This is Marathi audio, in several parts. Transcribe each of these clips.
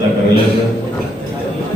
प्रार्थना जी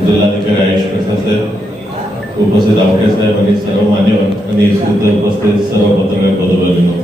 जिल्हाधिकारी आयुष प्रसाद साहेब उपस्थित आवटे साहेब आणि सर्व मान्यवर आणि उपस्थित सर्व पत्रकार बंधू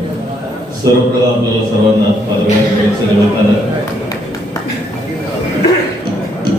सर्वप्रथम आपल्याला सर्वांना पत्रकार निमित्तानं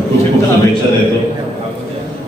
खूप खूप शुभेच्छा देतो.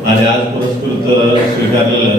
आणि आज पुरस्कृत स्वीकारलेल्या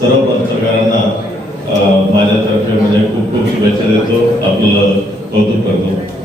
सर्व पत्रकारांना माझ्यातर्फे म्हणजे खूप खूप शुभेच्छा देतो. आपलं कौतुक करतो.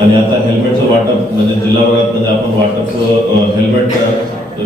आणि आता हेल्मेटचं वाटप म्हणजे जिल्हाभरात म्हणजे आपण वाटप अं, हेल्मेट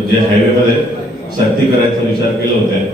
जे हायवेमध्ये सक्ती करायचा विचार केला होता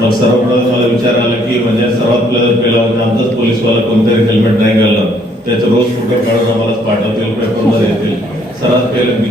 मग सर्वप्रथम मला विचार आला की म्हणजे सर्वात पहिला जर पहिला आमचाच पोलीसवाला कोणतरी हेल्मेट नाही घाललं त्याचं रोज फोटो काढून आम्हाला पाठवतील पेपरमध्ये येतील. सर्वात पहिलं मी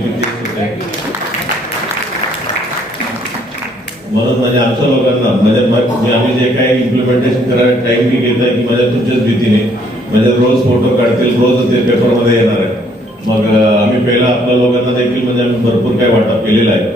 म्हणून म्हणजे आमच्या लोकांना म्हणजे मग आम्ही जे काही इम्प्लिमेंटेशन करायला टाइम मी घेत आहे की म्हणजे तुमच्याच भीतीने म्हणजे रोज फोटो काढतील रोज ते पेपरमध्ये येणार आहे. मग आम्ही पहिला आपल्या लोकांना देखील म्हणजे आम्ही भरपूर काही वाटप केलेलं आहे.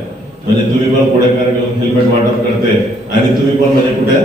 म्हणजे तुम्ही पण पुढेकार घेऊन हेल्मेट वाटप करते आणि तुम्ही पण म्हणजे कुठे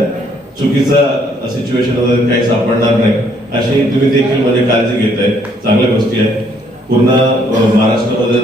चुकीचा सिच्युएशन काही सापडणार नाही. अशी तुम्ही देखील म्हणजे काळजी घेताय. चांगल्या गोष्टी आहेत. पूर्ण महाराष्ट्रामध्ये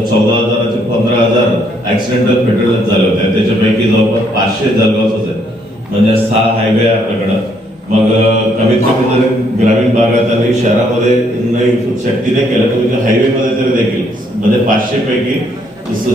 चौदा हजाराचे पंधरा हजार ऍक्सिडेंटल फेटरच झाले होते. त्याच्यापैकी जवळपास पाचशे जळगावच आहे म्हणजे सहा हायवे आहे आपल्याकडं. मग कमीत कमी जरी ग्रामीण भागात आणि शहरामध्ये नाही शक्ती नाही केलं तर हायवे मध्ये तरी देखील. म्हणजे पाचशे पैकी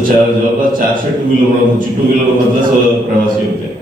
चार जवळपास चारशे टू व्हीलर टू व्हीलर मधलाच प्रवासी होते.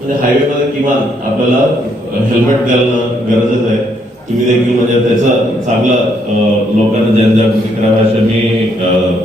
म्हणजे हायवे मध्ये किमान आपल्याला हेल्मेट घालणं गरजेचं आहे. तुम्ही देखील म्हणजे त्याचा चांगला लोकांना जनजागृती करावी असे मी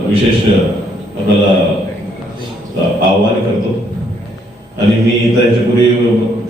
विशेष आपल्याला अं, आव्हान करतो. आणि मी इथं याच्यापूर्वी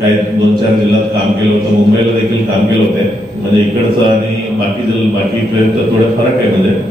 काही दोन चार जिल्ह्यात काम केलं होतं. मुंबईला देखील काम केलं होते. म्हणजे इकडचं आणि बाकी जिल्हा बाकी तर थोडं फरक आहे. म्हणजे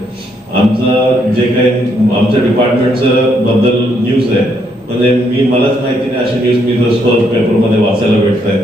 आमचं जे काही आमच्या डिपार्टमेंटचं बद्दल न्यूज आहे. म्हणजे मी मलाच माहिती नाही अशी न्यूज मी रोज पेपरमध्ये वाचायला भेटत आहे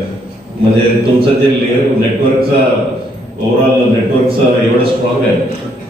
म्हणजे तुमचं जे लेअर नेटवर्कचा ओव्हरऑल नेटवर्कचा एवढं स्ट्रॉंग आहे.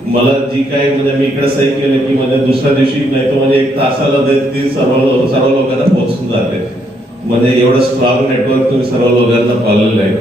मला जी काही म्हणजे मी इकडे सही केली की म्हणजे दुसऱ्या दिवशी नाही तर म्हणजे एक तासाला ते- ती सर्व सर्व लोकांना पोहोचून जाते. म्हणजे एवढं स्ट्रॉंग नेटवर्क तुम्ही सर्व लोकांना पाळलेलं आहे.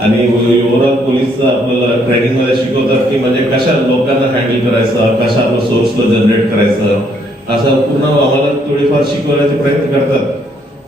आणि ओव्हरऑल पोलीस आपल्याला ट्रेनिंगमध्ये शिकवतात की म्हणजे कशा लोकांना हँडल करायचं कशा आपलं सोर्सला जनरेट करायचं असं पूर्ण आम्हाला थोडीफार शिकवण्याचे प्रयत्न करतात.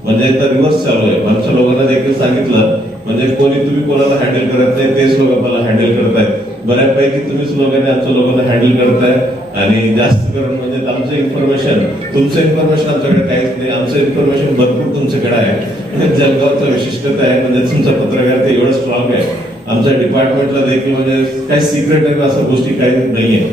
म्हणजे तर रिव्हर्स चालू आहे. आमच्या लोकांना देखील सांगितलं म्हणजे कोणी तुम्ही कोणाला हँडल करत नाही तेच लोक आपल्याला हँडल करतायत. बऱ्यापैकी तुम्हीच लोकांनी आमच्या लोकांना हँडल करताय आणि जास्त करून म्हणजे आमचं इन्फॉर्मेशन तुमचं इन्फॉर्मेशन आमच्याकडे काहीच नाही. आमचं इन्फॉर्मेशन भरपूर तुमच्याकडे आहे. म्हणजे जळगावचं विशिष्टता आहे. म्हणजे तुमचा पत्रकार ते एवढं स्ट्रॉंग आहे. आमच्या डिपार्टमेंटला देखील म्हणजे काही सिक्रेट नाही असं गोष्टी काही नाहीये.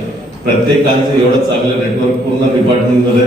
प्रत्येकांचं एवढं चांगलं नेटवर्क पूर्ण डिपार्टमेंटमध्ये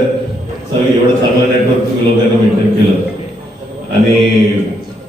सगळं एवढं चांगलं नेटवर्क तुम्ही लोकांना मेंटेन केलं. आणि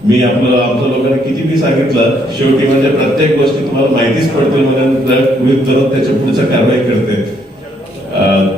मी आपलं आमच्या लोकांना किती सांगितलं शेवटी म्हणजे प्रत्येक गोष्टी तुम्हाला माहितीच पडते म्हणजे गृहित धरून त्याच्या पुढच्या कारवाई करते.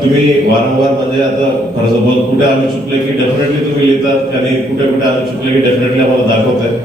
तुम्ही वारंवार म्हणजे आता फॉर सपोज कुठे आम्ही चुकले की डेफिनेटली तुम्ही लिहितात आणि कुठे कुठे आम्ही चुकले की डेफिनेटली आम्हाला दाखवताय.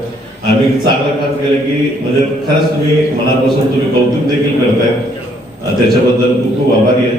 आम्ही चांगलं काम केलं की म्हणजे खरंच तुम्ही मनापासून तुम्ही कौतुक देखील करताय. त्याच्याबद्दल खूप खूप आभारी आहे.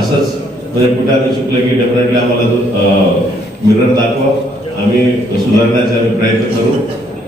असंच म्हणजे कुठे आम्ही चुकलं की डेफिनेटली आम्हाला मिरर दाखवा. आम्ही सुधारण्याचा आम्ही प्रयत्न करू.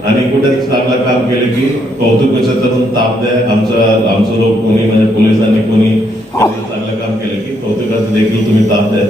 आणि कुठे चांगलं काम केलं की कौतुकाच्या तरुण ताप द्या. आमचा आमचं लोक कोणी म्हणजे पोलिसांनी कोणी चांगलं काम केलं की कौतुकाचं देखील तुम्ही ताप द्या.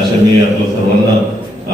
अशा मी आपलं सर्वांना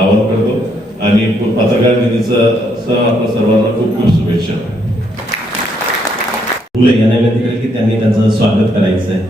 आवाहन करतो. आणि पत्रकार दिनीचं सह आपल्या सर्वांना खूप खूप शुभेच्छा. फुले यांना विनंती करेल की त्यांनी त्यांचं स्वागत करायचं आहे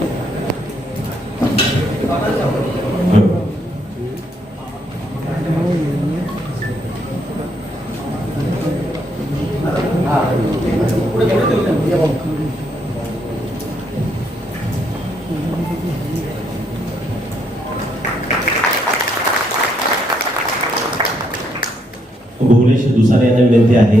भुवनेश दुसारे यांना विनंती आहे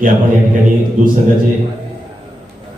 की आपण या ठिकाणी दूध संघाचे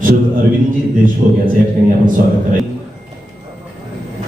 श्री अरविंदजी देशमुख यांचं या ठिकाणी आपण स्वागत करायचं.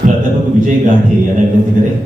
प्राध्यापक विजय गाठे यांना विनंती करेल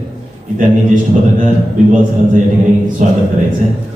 की त्यांनी ज्येष्ठ पत्रकार बिंदवाल सरांचं या ठिकाणी स्वागत करायचं आहे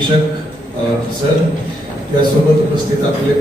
निरीक्षक सर यासोबत उपस्थित आपले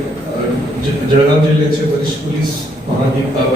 जळगाव जिल्ह्याचे वरिष्ठ पोलीस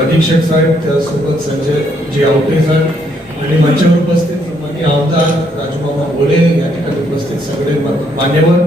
अधीक्षक साहेब त्यासोबत संजय जी आवटे साहेब आणि मंचावर उपस्थित माननीय आमदार राजूबाबा बोले या ठिकाणी उपस्थित सगळे मान्यवर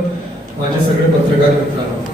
माझे सगळे पत्रकार मित्रांनो.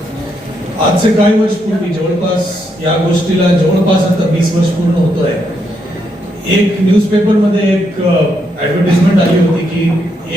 आजचे काही वर्ष पूर्वी जवळपास या गोष्टीला जवळपास आता वीस वर्ष पूर्ण होत आहे एक न्यूजपेपरमध्ये एक ऍडव्हर्टिजमेंट आली होती की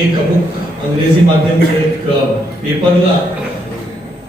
एक अमुक इंग्रजी माध्यमाच्या एक पेपरला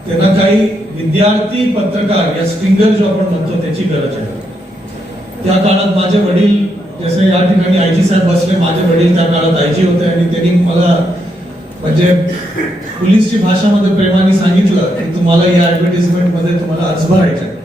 त्यांना काही विद्यार्थी पत्रकार या स्ट्रिंगर जो आपण म्हणतो त्याची गरज आहे त्या काळात माझे वडील जसे या ठिकाणी आयजी साहेब बसले माझे वडील त्या काळात आयजी होते आणि त्यांनी मला म्हणजे पोलीसची भाषामध्ये प्रेमाने सांगितलं की तुम्हाला या ऍडव्हर्टिजमेंटमध्ये तुम्हाला अर्ज भरायचा आहे.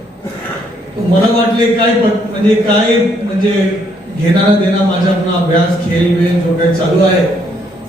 मला वाटले काय म्हणजे काय म्हणजे घेणारा देणार माझा अभ्यास खेळ वेळ जो काही चालू आहे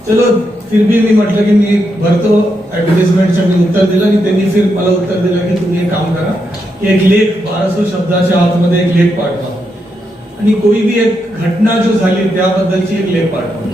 चलो फिर भी मी म्हटलं की मी भरतो ऍडव्हर्टिजमेंटचं मी उत्तर दिलं की त्यांनी फिर मला उत्तर दिलं की तुम्ही एक काम करा. की एक लेख बाराशे शब्दाच्या आतमध्ये एक लेख पाठवा. आणि कोई भी एक घटना जो झाली त्याबद्दलची एक लेख पाठवा.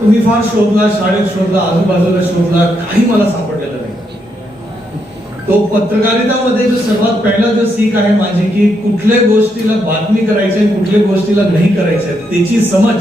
तुम्ही मी फार शोधला शाळेत शोधला आजूबाजूला शोधला काही मला सापडलेलं नाही. तो पत्रकारितामध्ये जो सर्वात पहिला जो सीख आहे माझी की कुठल्या गोष्टीला बातमी करायची आहे कुठल्या गोष्टीला नाही करायचं त्याची समज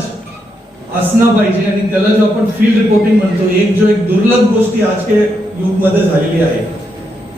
असणं पाहिजे आणि त्याला जो आपण फील्ड रिपोर्टिंग म्हणतो एक जो एक दुर्लभ गोष्टी आजच्या युगमध्ये झालेली आहे.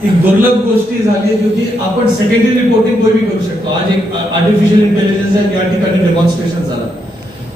एक दुर्लभ गोष्टी झाली जो की आपण सेकंडरी रिपोर्टिंग कोणी करू शकतो. आज एक आर्टिफिशियल इंटेलिजन्स या ठिकाणी डेमॉन्स्ट्रेशन झालं.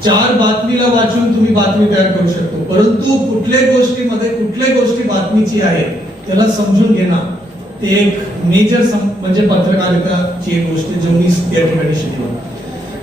चार बातमीला वाचून तुम्ही बातमी तयार करू शकतो. परंतु कुठल्या गोष्टीमध्ये कुठल्या गोष्टी बातमीची आहे त्याला समजून घेणं ते एक मेजर म्हणजे पत्रकारिताची एक गोष्ट जो मी या ठिकाणी शिकलो.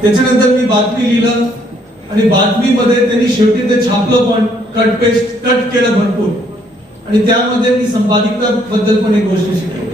त्याच्यानंतर मी बातमी लिहिलं. आणि बातमीमध्ये त्यांनी शेवटी ते छापलं पण कट पेस्ट कट केलं भरपूर. आणि त्यामध्ये मी संपादिकता बद्दल पण एक गोष्ट शिकलो.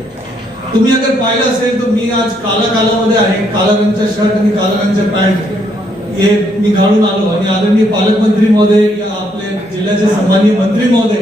तुम्ही अगर पाहिलं असेल तर मी आज काला कालामध्ये आहे. काला रंगचा शर्ट आणि काला रंगचा पॅन्ट हे मी घालून आलो. आणि आदरणीय पालकमंत्री महोदय या आपले जिल्ह्याचे सन्माननीय मंत्री महोदय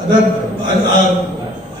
आता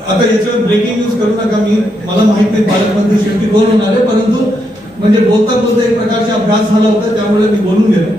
आता याच्यावर ब्रेकिंग न्यूज करू नका मी. मला माहीत नाही पालकमंत्री शेवटी कोण होणार आहे परंतु म्हणजे बोलता बोलता एक प्रकारचा अभ्यास झाला होता त्यामुळे मी बोलून गेलो.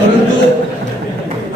परंतु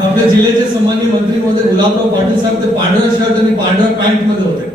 आपल्या जिल्ह्याचे सन्माननीय मंत्री मध्ये गुलाबराव पाटील साहेब ते पांढरा शर्ट आणि पांढरा पॅन्टमध्ये होते.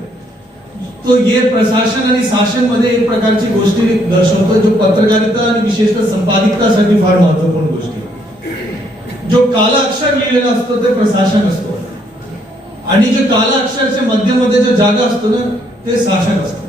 तो ये प्रशासन आणि शासनमध्ये एक प्रकारची गोष्टी दर्शवतो जो पत्रकारिता आणि विशेषतः संपादिकतासाठी फार महत्त्वपूर्ण गोष्टी जो काला अक्षर लिहिलेला असतो ते प्रशासन असतो. आणि जे काला अक्षरच्या मध्यमध्ये जो जागा असतो ना ते शासन असतो.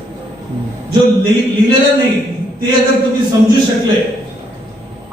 जो लिह- लिहिलेलं नाही ते अगर तुम्ही समजू शकले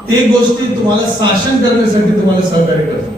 ते गोष्टी तुम्हाला शासन करण्यासाठी तुम्हाला सहकार्य करतो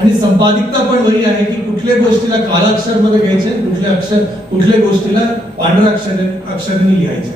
आणि संपादिकता पण वही आहे की कुठल्या गोष्टीला कालाक्षरमध्ये घ्यायचे कुठल्या अक्षर कुठल्या गोष्टीला पांढऱ्या अक्षर अक्षराने लिहायचे.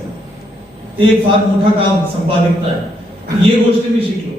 ते एक फार मोठा काम संपादिकता आहे. हे गोष्टी मी शिकलो.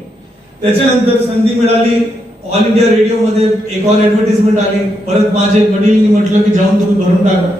त्याच्यानंतर संधी मिळाली ऑल इंडिया रेडिओ मध्ये एक ऑल ऍडव्हर्टिजमेंट आली. परत माझे वडील म्हटलं की जाऊन तुम्ही भरून टाका.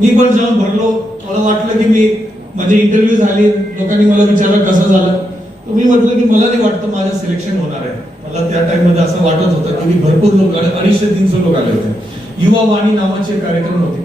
मी पण जाऊन भरलो. मला वाटलं की मी माझे इंटरव्ह्यू झाले लोकांनी मला विचारलं कसं झालं? तर मी म्हटलं की मला नाही वाटतं माझं सिलेक्शन होणार आहे. मला त्या टाइममध्ये असं वाटत होतं की भरपूर लोक आले अडीचशे तीनशे लोक आले होते. युवा वाणी नावाचे कार्यक्रम होते.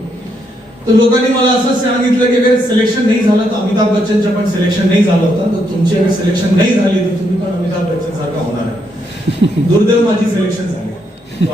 तर लोकांनी मला असं सांगितलं की अगर सिलेक्शन नाही झालं तर अमिताभ बच्चनचं पण सिलेक्शन नाही झालं होतं. तर तुमची अगर सिलेक्शन नाही झाली तर तुम्ही पण अमिताभ बच्चन सारखा होणार आहे. दुर्दैव माझी सिलेक्शन झाली.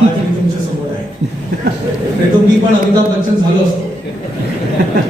आज मी तुमच्यासमोर आहे. नाही तर मी पण अमिताभ बच्चन झालो असतो.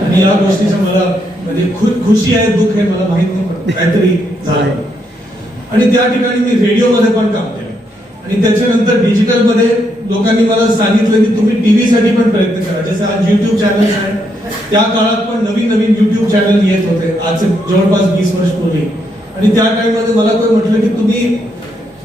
आणि या गोष्टीचं मला म्हणजे खु- खुशी आहे दुःख आहे मला माहीत नाही काहीतरी झालं आणि त्या ठिकाणी मी रेडिओ मध्ये पण काम केलं आणि त्याच्यानंतर डिजिटलमध्ये लोकांनी मला सांगितलं की तुम्ही टीव्ही साठी पण प्रयत्न करा. जसं आज युट्यूब चॅनल आहे त्या काळात पण नवीन नवीन युट्यूब चॅनल येत होते. आज जवळपास वीस वर्ष पूर्वी. आणि त्या टाइममध्ये मला कोणी म्हटलं की तुम्ही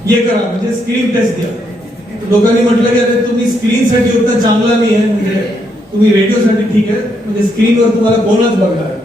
हे करा म्हणजे स्क्रीन टेस्ट द्या. लोकांनी म्हटलं की अरे तुम्ही स्क्रीन साठी चांगला नाही आहे म्हणजे तुम्ही रेडिओ साठी ठीक आहे म्हणजे स्क्रीनवर तुम्हाला कोणच बघणार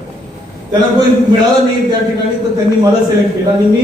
त्यांना कोणी मिळालं नाही त्या ठिकाणी तर त्यांनी मला सिलेक्ट केलं. आणि मी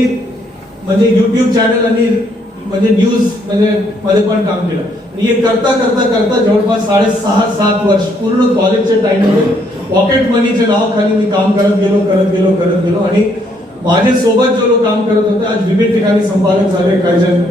म्हणजे युट्यूब चॅनल आणि म्हणजे न्यूज म्हणजे मध्ये पण काम केलं. आणि हे करता करता करता जवळपास साडेसहा सात वर्ष पूर्ण कॉलेजच्या टाइममध्ये पॉकेट मनीच्या नावाखाली मी काम करत गेलो करत गेलो करत गेलो. आणि माझे सोबत जो लोक काम करत होते आज विविध ठिकाणी संपादक झाले काही जण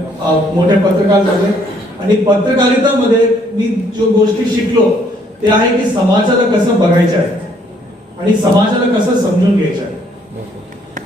मोठे पत्रकार झाले. आणि पत्रकारितामध्ये मी जो गोष्टी शिकलो ते आहे की समाजाला कसं बघायचं आहे. आणि समाजाला कसं समजून घ्यायचं? आहे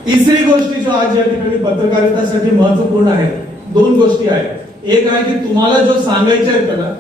तिसरी गोष्टी जो आज या ठिकाणी पत्रकारितासाठी महत्त्वपूर्ण आहे दोन गोष्टी आहेत. एक आहे की तुम्हाला जो सांगायचं आहे त्याला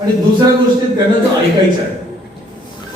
आणि दुसऱ्या गोष्टी त्यांना जो ऐकायचा आहे.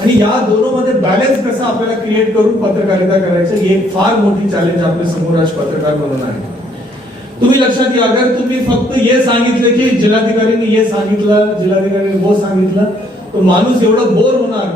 आणि या दोनोंमध्ये बॅलन्स कसा आपल्याला क्रिएट करून पत्रकारिता करायचं ही एक फार मोठी चॅलेंज आपल्यासमोर आज पत्रकार म्हणून आहे. तुम्ही लक्षात घ्या अगर तुम्ही फक्त हे सांगितलं की जिल्हाधिकाऱ्यांनी हे सांगितलं जिल्हाधिकाऱ्यांनी वो सांगितलं तर माणूस एवढं बोर होणार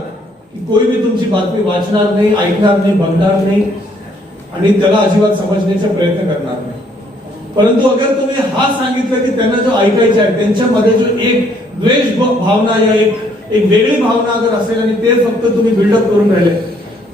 कोणी कोई भी तुमची बातमी वाचणार नाही ऐकणार नाही बघणार नाही आणि त्याला अजिबात समजण्याचा प्रयत्न करणार नाही. परंतु अगर तुम्ही हा सांगितलं की त्यांना जो ऐकायचे आहे त्यांच्यामध्ये जो एक द्वेष भावना या एक एक वेगळी भावना अगर असेल आणि ते फक्त तुम्ही बिल्डअप करून राहिले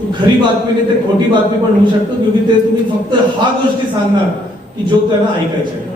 तर खरी बातमी नाही ते खोटी बातमी पण होऊ शकतो. क्योंकि ते तुम्ही फक्त हा गोष्टी सांगणार की जो त्यांना ऐकायचे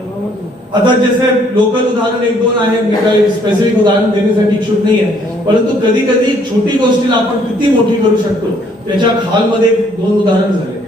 आता जसे लोकल उदाहरण एक दोन आहे मी काही स्पेसिफिक उदाहरण देण्यासाठी इच्छुक नाही आहे. परंतु कधी कधी छोटी गोष्टीला आपण किती मोठी करू शकतो त्याच्या खालमध्ये दोन उदाहरण झाले.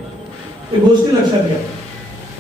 ते गोष्टी लक्षात घ्या.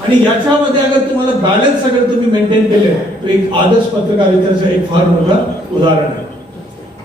आणि याच्यामध्ये अगर तुम्हाला बॅलन्स अगर तुम्ही मेंटेन केले तर एक आदर्श पत्रकारितेचं एक फार मोठा उदाहरण आहे.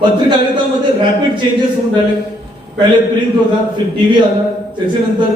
पत्रकारितामध्ये रॅपिड चेंजेस होऊन राहिले. पहिले प्रिंट होता फिर टीव्ही आला त्याच्यानंतर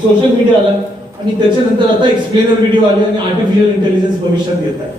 सोशल मीडिया आला. आणि त्याच्यानंतर आता एक्सप्लेनर व्हिडिओ आले आणि आर्टिफिशियल इंटेलिजन्स भविष्यात येत आहे.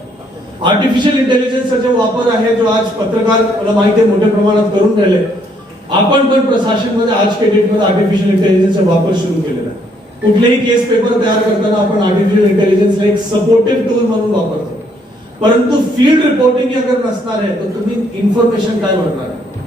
आर्टिफिशियल इंटेलिजन्सचा जो वापर आहे जो आज पत्रकार मला माहिती आहे मोठ्या प्रमाणात करून राहिले आपण पण प्रशासनमध्ये आज के डेटमध्ये आर्टिफिशियल इंटेलिजन्सचा वापर सुरू केलेला आहे. कुठलेही केस पेपर तयार करताना आपण आर्टिफिशियल इंटेलिजन्सला एक सपोर्टिव्ह टूल म्हणून वापरतो. परंतु फील्ड रिपोर्टिंग अगर नसणार आहे तर तुम्ही इन्फॉर्मेशन काय भरणार आहे?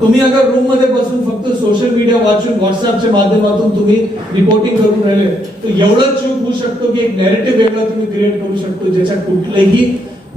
तुम्ही अगर रूममध्ये बसून फक्त सोशल मीडिया वाचून व्हॉट्सअपच्या माध्यमातून तुम्ही रिपोर्टिंग करून राहिले तर एवढं चूक होऊ शकतो की एक नॅरेटिव्ह वेगळा तुम्ही क्रिएट करू शकतो ज्याच्या कुठलेही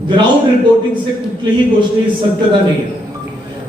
ग्राउंड रिपोर्टिंग से कुठलीही गोष्टी सत्यता नाही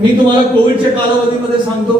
मी तुम्हाला कोविडच्या कालावधीमध्ये सांगतो.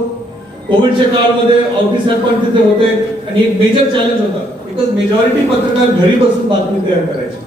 कोविडच्या काळामध्ये ऑफिस पण तिथे होते आणि एक मेजर चॅलेंज होता. बिकॉज मेजॉरिटी पत्रकार घरी बसून बातमी तयार करायचे.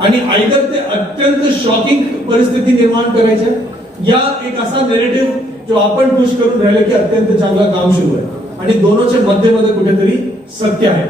आणि आयदर ते अत्यंत शॉकिंग परिस्थिती निर्माण करायच्या या एक असा नेरेटिव्ह तो आपण पुश करून राहिले की अत्यंत चांगलं काम सुरू आहे. आणि दोनोच्या मध्यमध्ये कुठेतरी सत्य आहे.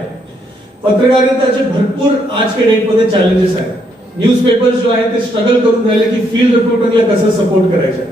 पत्रकारिताचे भरपूर आज के डेटमध्ये चॅलेंजेस आहेत. न्यूजपेपर जो आहे ते स्ट्रगल करून राहिले की फील्ड रिपोर्टरला कसं सपोर्ट करायचं?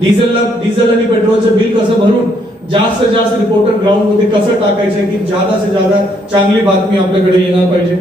डिझेलला डिझेल आणि पेट्रोलचं बिल कसं भरून जास्त जास्त रिपोर्टर ग्राउंडमध्ये कसं टाकायचं की जादा से जादा चांगली बातमी आपल्याकडे येणार पाहिजे?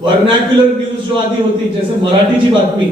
वर्नॅक्युलर न्यूज जो आधी होती जसं मराठीची बातमी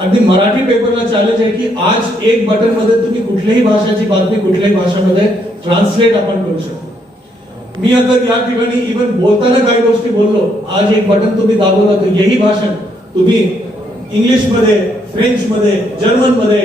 अगदी मराठी पेपरला चॅलेंज आहे की आज एक बटनमध्ये तुम्ही कुठल्याही भाषाची बातमी कुठल्याही भाषामध्ये ट्रान्सलेट आपण करू शकतो मी आता या ठिकाणी इव्हन बोलताना काही गोष्टी बोललो आज एक बटन तुम्ही दाबवलं तर यही भाषण तुम्ही इंग्लिशमध्ये फ्रेंच मध्ये जर्मनमध्ये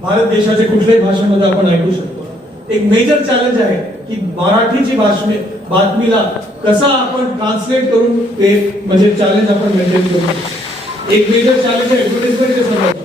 भारत देशाच्या कुठल्याही भाषेमध्ये आपण ऐकू शकतो एक मेजर चॅलेंज आहे की मराठीची भाषणे बातमीला कसा आपण ट्रान्सलेट करून ते म्हणजे चॅलेंज आपण मेंटेन करू शकतो. एक मेजर चॅलेंज आहे ऍडव्हर्टिजमेंटच्या संदर्भात.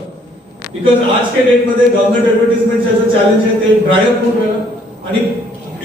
बिकॉज आज के डेटमध्ये गव्हर्नमेंट ऍडव्हर्टिजमेंटचा जो चॅलेंज आहे ते ड्रायअप होऊन गेलं आणि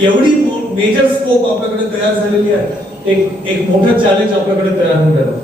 एवढी मेजर स्कोप आपल्याकडे तयार झालेली आहे एक एक मोठं चॅलेंज आपल्याकडे तयार होऊन गेलं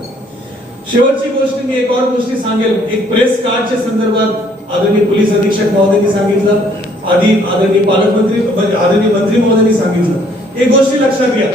शेवटची गोष्ट मी एक और गोष्टी सांगेल. एक प्रेस कार्डच्या संदर्भात आदरणीय पोलीस अधीक्षक महोदयांनी सांगितलं. आधी आदरणीय पालकमंत्री म्हणजे आदरणीय मंत्री महोदयांनी सांगितलं. एक गोष्टी लक्षात घ्या.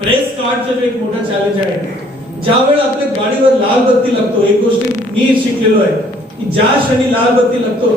प्रेस कार्डचं जे एक मोठा चॅलेंज आहे ज्या वेळेला आपल्या गाडीवर लाल बत्ती लागतो एक गोष्टी मी शिकलेलो आहे की ज्या क्षणी लाल बत्ती लागतो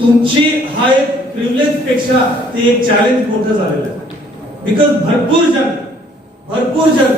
तुमची हा एक प्रिव्हिलेजपेक्षा ते एक चॅलेंज मोठं झालेलं आहे. बिकॉज भरपूर जण भरपूर जण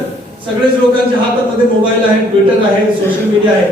सगळेच लोकांच्या हातामध्ये मोबाईल आहे ट्विटर आहे सोशल मीडिया आहे.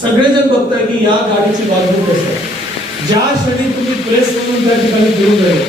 सगळेजण बघताय की या गाडीची बाजू कसं ज्या क्षणी तुम्ही प्रेस म्हणून त्या ठिकाणी घेऊन जाईल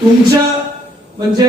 तुमच्या म्हणजे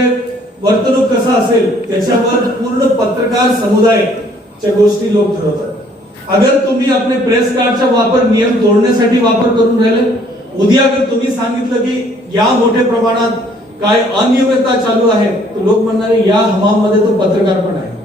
वर्तणूक कसा असेल त्याच्यावर पूर्ण पत्रकार समुदायच्या गोष्टी लोक ठरवतात. अगर तुम्ही आपले प्रेस कार्डचा वापर नियम तोडण्यासाठी वापर करून राहिले उद्या अगर तुम्ही सांगितलं की या मोठ्या प्रमाणात काय अनियमितता चालू आहे तर लोक म्हणणारे या हमाममध्ये तो पत्रकार पण आहे.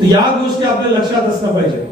तर या गोष्टी आपल्या लक्षात असल्या पाहिजे.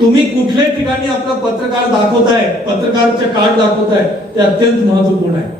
तुम्ही कुठल्या ठिकाणी आपला पत्रकार दाखवताय पत्रकारचे कार्ड दाखवताय ते अत्यंत महत्त्वपूर्ण आहे.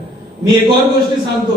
मी एक और गोष्टी सांगतो.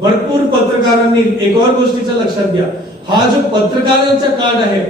भरपूर पत्रकारांनी एक और गोष्टीचं लक्षात घ्या. हा जो पत्रकारांचा कार्ड आहे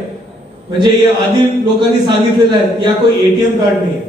म्हणजे आधी लोकांनी सांगितलेलं आहे या कोई एटीएम कार्ड नाही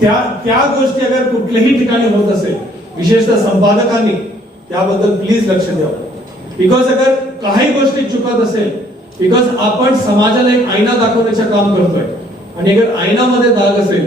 त्या त्या गोष्टी अगर कुठल्याही ठिकाणी होत असेल विशेषतः संपादकांनी त्याबद्दल प्लीज लक्ष द्या. बिकॉज अगर काही गोष्टी चुकत असेल बिकॉज आपण समाजाला एक आईना दाखवण्याचं काम करतोय आणि अगर आईनामध्ये दाग असेल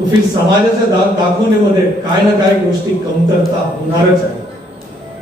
तुम्ही फिर दा दाखवणीमध्ये दाखवण्यामध्ये काय ना काय गोष्टी कमतरता होणारच आहे.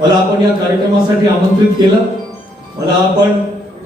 मला आपण या कार्यक्रमासाठी आमंत्रित केलं. मला आपण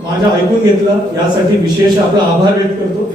माझ्या ऐकून घेतलं. यासाठी विशेष आपला आभार व्यक्त करतो.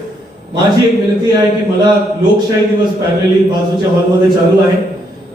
माझी एक विनंती आहे की मला लोकशाही दिवस पॅनली बाजूच्या हॉलमध्ये चालू आहे.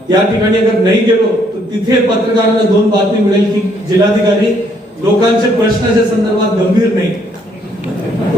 या ठिकाणी अगर नाही गेलो तर तिथे पत्रकारांना दोन बातमी मिळेल की जिल्हाधिकारी लोकांच्या प्रश्नाच्या संदर्भात गंभीर नाही.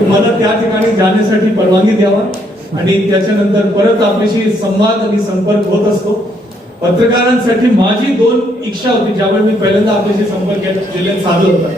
मला त्या ठिकाणी जाण्यासाठी परवानगी द्यावा. आणि त्याच्यानंतर परत आपल्याशी संवाद आणि संपर्क होत असतो. पत्रकारांसाठी माझी दोन इच्छा होती ज्यावेळी मी पहिल्यांदा आपल्याशी संपर्क केला- साधला होता.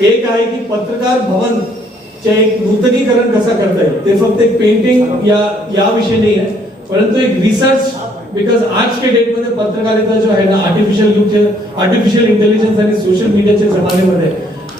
एक आहे की पत्रकार भवन चे एक नूतनीकरण कसा करता येईल? ते फक्त एक पेंटिंग या या विषय नाही आहे. परंतु एक रिसर्च बिकॉज आज के डेटमध्ये पत्रकारिता जो आहे ना आर्टिफिशियल युगचे आर्टिफिशियल इंटेलिजन्स आणि सोशल मीडियाच्या जमान्यामध्ये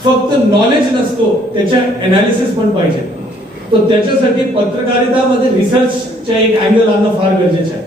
फक्त नॉलेज नसतो त्याच्या अनालिसिस पण पाहिजे. तो त्याच्यासाठी पत्रकारितामध्ये रिसर्चच्या एक अँगल आणणं फार गरजेचं आहे.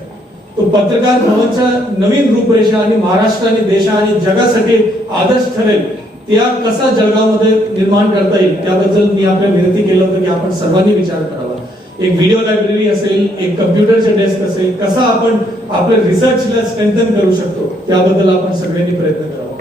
तो पत्रकार भवनच्या नवीन रूपरेषा आणि महाराष्ट्र आणि देशा आणि जगासाठी आदर्श ठरेल. त्या कसा जगामध्ये निर्माण करता येईल त्याबद्दल मी आपल्या विनंती केलं होतं की आपण सर्वांनी विचार करावा. एक व्हिडिओ लायब्ररी असेल एक कम्प्युटरचे डेस्क असेल कसा आपण आपल्या रिसर्चला स्ट्रेंथन करू शकतो त्याबद्दल आपण सगळ्यांनी प्रयत्न करावा.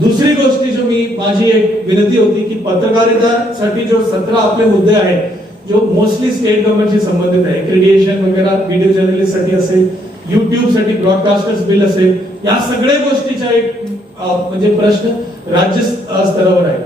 दुसरी गोष्ट जो मी माझी एक विनंती होती की पत्रकारितासाठी जो सतरा आपले मुद्दे आहेत जो मोस्टली स्टेट गव्हर्नमेंटशी संबंधित आहे क्रेडिएशन वगैरे व्हिडिओ जर्नलिस्टसाठी असेल युट्यूबसाठी ब्रॉडकास्टर्स बिल असेल या सगळ्या गोष्टीचा एक म्हणजे प्रश्न राज्य स्तरावर आहे.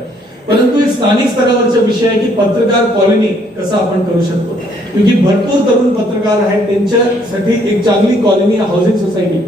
परंतु हे स्थानिक स्तरावरचा विषय आहे की पत्रकार कॉलनी कसा आपण करू शकतो. क्योंकि भरपूर तरुण पत्रकार आहेत त्यांच्यासाठी एक चांगली कॉलनी हाऊसिंग सोसायटी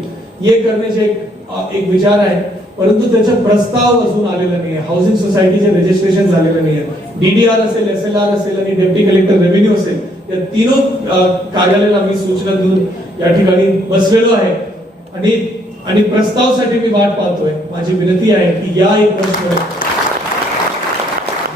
हे करण्याचे एक एक विचार आहे. परंतु त्याचा प्रस्ताव अजून आलेला नाही हाऊसिंग सोसायटीचे रजिस्ट्रेशन झालेलं नाही डीडीआर असेल एस एल आर असेल आणि डेप्टी कलेक्टर रेव्हेन्यू असेल या तीन कार्यालयाला मी सूचना देऊन या ठिकाणी बसलेलो आहे. आणि आणि प्रस्तावासाठी मी वाट पाहतोय. माझी विनंती आहे की या एक प्रश्न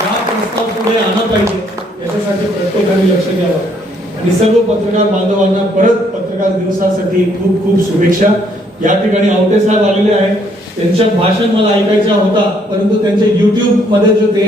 या प्रस्ताव पुढे आणा पाहिजे. याच्यासाठी प्रत्येकाने लक्ष द्यावं. आणि सर्व पत्रकार बांधवांना परत पत्रकार दिवसासाठी खूप खूप शुभेच्छा. या ठिकाणी आवटे साहेब आलेले आहेत. त्यांचं भाषण मला ऐकायचा होता परंतु त्यांच्या युट्यूबमध्ये जो ते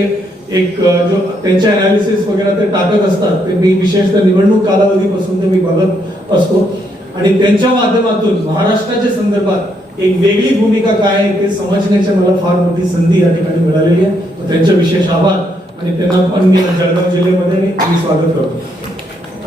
एक जो त्यांच्या अनालिसिस वगैरे ते टाकत असतात ते मी विशेषतः निवडणूक कालावधीपासून ते मी बघत असतो. आणि त्यांच्या माध्यमातून महाराष्ट्राच्या संदर्भात एक वेगळी भूमिका काय आहे ते समजण्याची मला फार मोठी संधी या ठिकाणी मिळालेली आहे. त्यांचे विशेष आभार आणि त्यांना पण मी जळगाव जिल्ह्यामध्ये मी स्वागत करतो.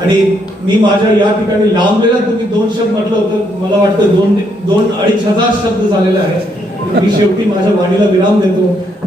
आणि मी माझ्या या ठिकाणी लांबलेला तुम्ही दोन शब्द म्हटलं होतं मला वाटतं दोन दोन अडीच हजार शब्द झालेला आहे मी शेवटी माझ्या वाणीला विराम देतो.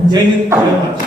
जय हिंद जय महाराष्ट्र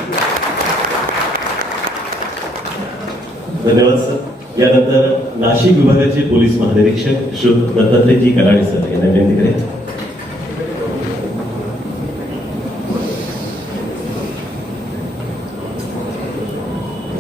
धन्यवाद सर. यानंतर नाशिक विभागाचे पोलीस महानिरीक्षक श्री दत्तात्रयजी कराडे सर यांना विनंती करेल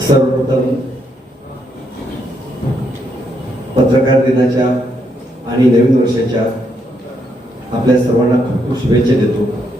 सर्वप्रथम पत्रकार दिनाच्या आणि नवीन वर्षाच्या आपल्या सर्वांना खूप शुभेच्छा देतो